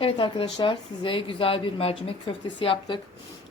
Evet arkadaşlar size güzel bir mercimek köftesi yaptık.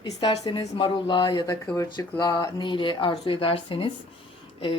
İsterseniz marulla ya da kıvırcıkla ne ile arzu ederseniz e,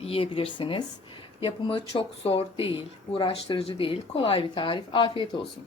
yiyebilirsiniz. Yapımı çok zor değil, uğraştırıcı değil, kolay bir tarif. Afiyet olsun.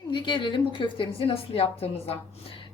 Şimdi gelelim bu köftemizi nasıl yaptığımıza.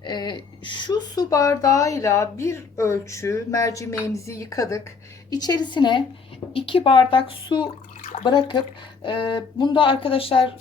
E, şu su bardağıyla bir ölçü mercimeğimizi yıkadık. İçerisine 2 bardak su bırakıp e, bunda arkadaşlar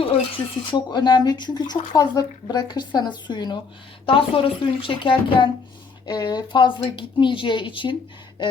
su ölçüsü çok önemli. Çünkü çok fazla bırakırsanız suyunu daha sonra suyunu çekerken e, fazla gitmeyeceği için e,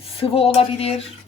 sıvı olabilir.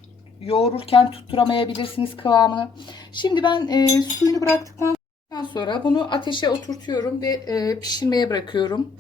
Yoğururken tutturamayabilirsiniz kıvamını. Şimdi ben e, suyunu bıraktıktan sonra bunu ateşe oturtuyorum ve e, pişirmeye bırakıyorum.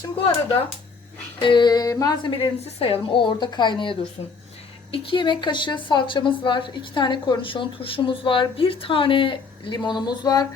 Şimdi bu arada e, malzemelerimizi sayalım. O orada kaynaya dursun. 2 yemek kaşığı salçamız var. 2 tane kornişon turşumuz var. 1 tane limonumuz var.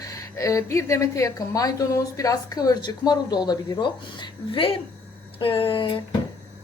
E, bir demete yakın maydanoz. Biraz kıvırcık. Marul da olabilir o. Ve e,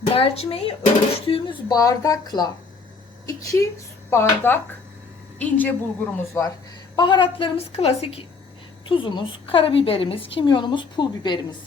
mercimeği ölçtüğümüz bardakla 2 bardak ince bulgurumuz var. Baharatlarımız klasik tuzumuz, karabiberimiz, kimyonumuz, pul biberimiz.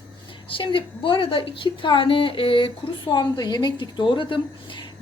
Şimdi bu arada iki tane e, kuru soğanı da yemeklik doğradım.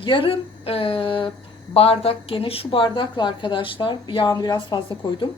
Yarım e, bardak gene şu bardakla arkadaşlar yağını biraz fazla koydum.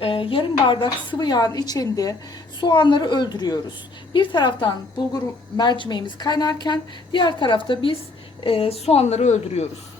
E, yarım bardak sıvı yağın içinde soğanları öldürüyoruz. Bir taraftan bulgur mercimeğimiz kaynarken diğer tarafta biz e, soğanları öldürüyoruz.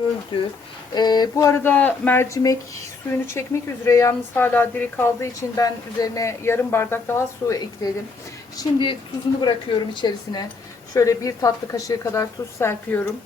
öldü. Ee, bu arada mercimek suyunu çekmek üzere yalnız hala diri kaldığı için ben üzerine yarım bardak daha su ekledim. Şimdi tuzunu bırakıyorum içerisine. Şöyle bir tatlı kaşığı kadar tuz serpiyorum.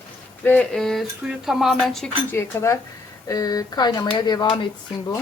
Ve e, suyu tamamen çekinceye kadar e, kaynamaya devam etsin bu.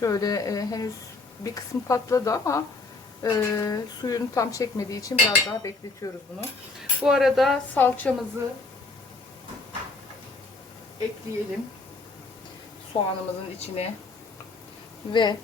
Şöyle e, henüz bir kısım patladı ama e, suyunu tam çekmediği için biraz daha bekletiyoruz bunu. Bu arada salçamızı ekleyelim soğanımızın içine ve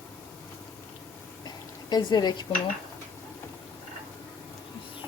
ezerek bunu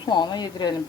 soğana yedirelim.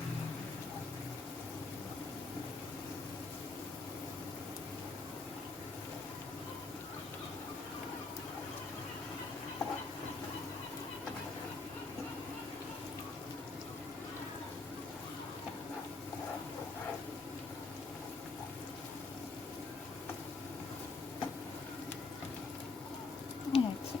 Evet.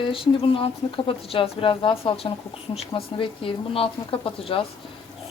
Ee, şimdi bunun altını kapatacağız. Biraz daha salçanın kokusunun çıkmasını bekleyelim. Bunun altını kapatacağız.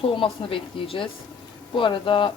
Soğumasını bekleyeceğiz. Bu arada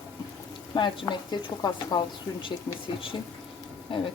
mercimekte çok az kaldı suyun çekmesi için. Evet.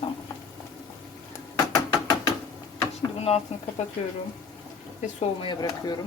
Tamam. Şimdi bunun altını kapatıyorum ve soğumaya bırakıyorum.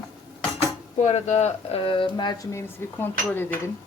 Bu arada e, mercimeğimizi bir kontrol edelim.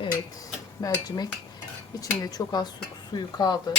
Evet, mercimek içinde çok az su, suyu kaldı.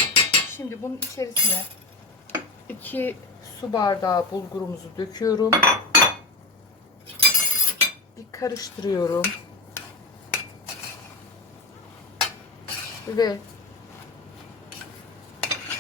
Şimdi bunun içerisine 2 su bardağı bulgurumuzu döküyorum. Bir karıştırıyorum. Ve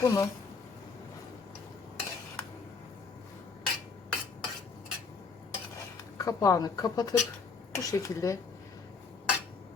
bunu kapağını kapatıp bu şekilde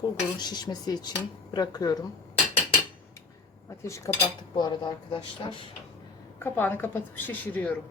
bulgurun şişmesi için bırakıyorum. Ateşi kapattık bu arada arkadaşlar. Kapağını kapatıp şişiriyorum.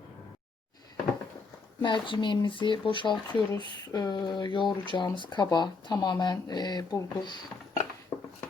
Mercimeğimizi boşaltıyoruz. Ee, yoğuracağımız kaba tamamen e, bulgur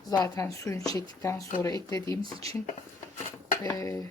zaten suyunu çektikten sonra eklediğimiz için e,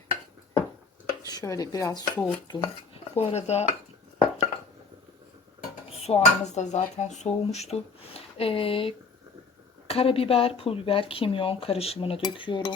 şöyle biraz soğuttum. Bu arada soğanımız da zaten soğumuştu. E, karabiber, pul biber, kimyon karışımını döküyorum.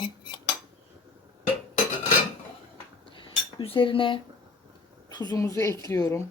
Üzerine tuzumuzu ekliyorum.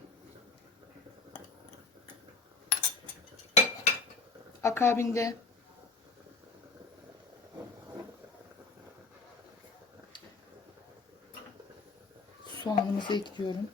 Akabinde soğanımızı ekliyorum.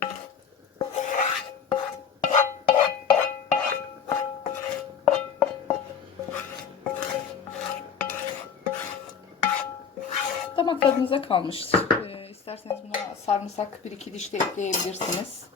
Damak tadınıza kalmış. Ee, isterseniz buna sarımsak bir iki diş de ekleyebilirsiniz.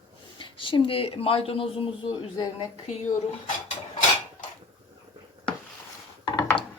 Şimdi maydanozumuzu üzerine kıyıyorum.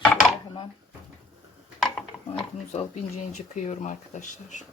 Şöyle hemen maydanozu alıp ince ince kıyıyorum arkadaşlar.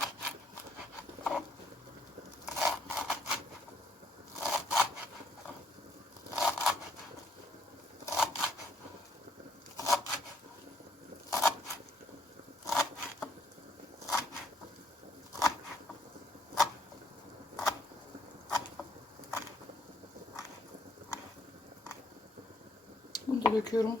Döküyorum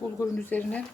bulgurun üzerine.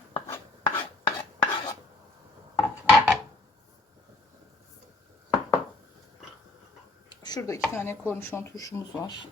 Şurada iki tane kornişon turşumuz var.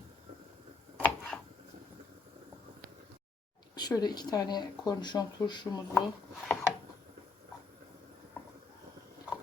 Şöyle iki tane kornişon turşumuzu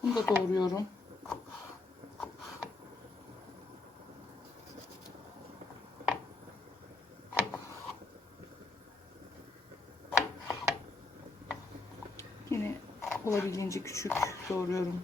bunu da doğruyorum. Olabildiğince küçük doğruyorum.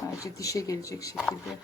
Sadece dişe gelecek şekilde.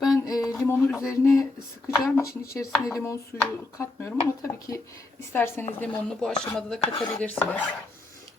Ben e, limonu üzerine sıkacağım için içerisine limon suyu katmıyorum ama tabii ki isterseniz limonlu bu aşamada da katabilirsiniz.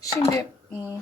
Şimdi hmm,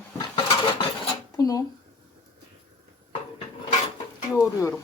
bunu yoğuruyorum.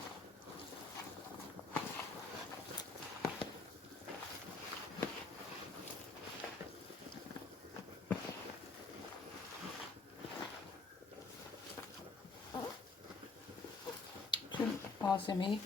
Tüm malzemeyi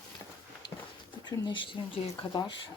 bütünleştirinceye kadar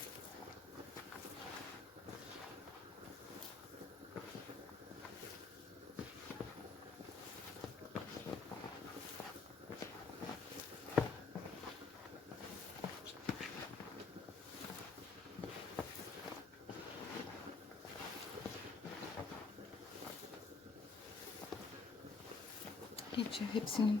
iyice hepsinin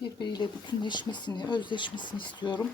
birbiriyle bütünleşmesini, özleşmesini istiyorum.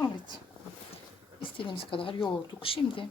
Evet. İstediğimiz kadar yoğurduk. Şimdi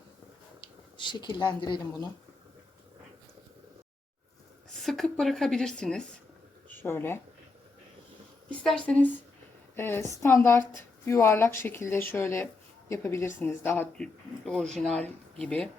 şekillendirelim bunu. Sıkıp bırakabilirsiniz. Şöyle. İsterseniz e, standart yuvarlak şekilde şöyle yapabilirsiniz. Daha orijinal gibi.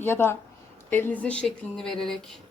Ya da elinizin şeklini vererek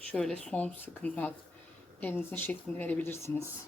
şöyle son sıkıntıdan elinizin şeklini verebilirsiniz.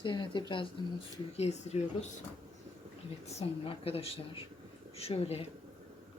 Üzerine de biraz limon suyu gezdiriyoruz. Evet sonra arkadaşlar şöyle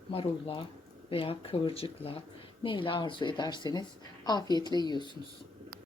marulla veya kıvırcıkla neyle arzu ederseniz afiyetle yiyorsunuz.